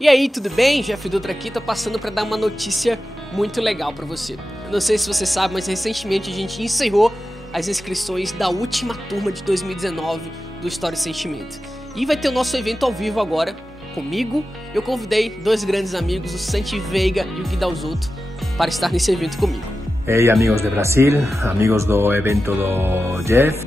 E aí, tudo bem? Jeff Dutra aqui, tô passando para dar uma notícia muito legal para você. Eu não sei se você sabe, mas recentemente a gente encerrou as inscrições da última turma de 2019 do História e Sentimento. E vai ter o nosso evento ao vivo agora, comigo. Eu convidei dois grandes amigos, o Santi Veiga e o Gui Dalzotto, para estar nesse evento comigo. Ei amigos de Brasil, amigos do evento do Jeff,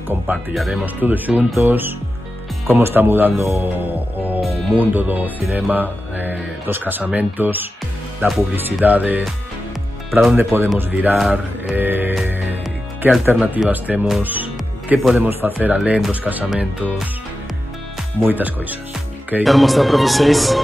compartilharemos todos juntos como está mudando o mundo do cinema, eh, dos casamentos, da publicidade, para onde podemos virar, eh, que alternativas temos, que podemos facer além dos casamentos, moitas coisas. Okay? Quero mostrar para vocês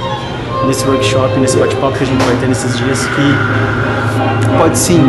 nesse workshop, nesse bate-papo que a gente vai ter nesses dias que pode sim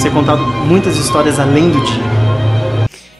ser contado muitas histórias além do dia.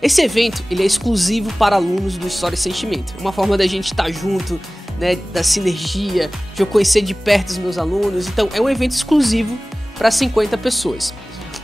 Esse evento ele é exclusivo para alunos do História e Sentimento. Uma forma da gente estar junto, né, da sinergia, de eu conhecer de perto os meus alunos. Então é um evento exclusivo para 50 pessoas.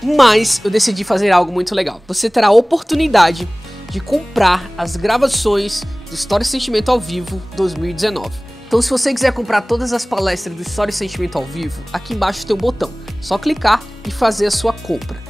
Mas eu decidi fazer algo muito legal. Você terá a oportunidade de comprar as gravações do História e Sentimento ao vivo 2019. Então, se você quiser comprar todas as palestras do História e Sentimento ao vivo, aqui embaixo tem um botão. Só clicar e fazer a sua compra.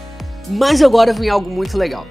Mas agora vem algo muito legal.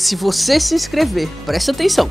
Se você se inscrever, presta atenção.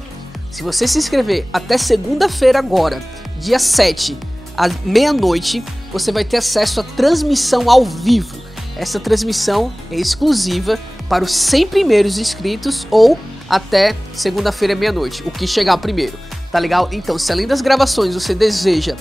Se você se inscrever até segunda-feira agora, dia 7, à meia-noite, você vai ter acesso à transmissão ao vivo. Essa transmissão é exclusiva para os 100 primeiros inscritos ou até segunda-feira meia-noite, o que chegar primeiro. Tá legal? Então, se além das gravações você deseja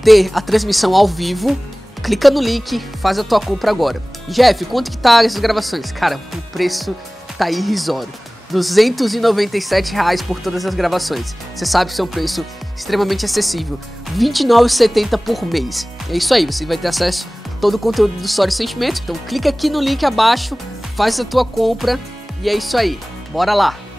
ter a transmissão ao vivo, clica no link, faz a tua compra agora. Jeff, quanto que tá essas gravações? Cara, o preço tá irrisório. 297 reais por todas as gravações. Você sabe que isso é um preço extremamente acessível. 29,70 por mês. É isso aí, você vai ter acesso a todo o conteúdo do Story Sentimento. Então clica aqui no link abaixo, faz a tua compra e é isso aí. Bora lá!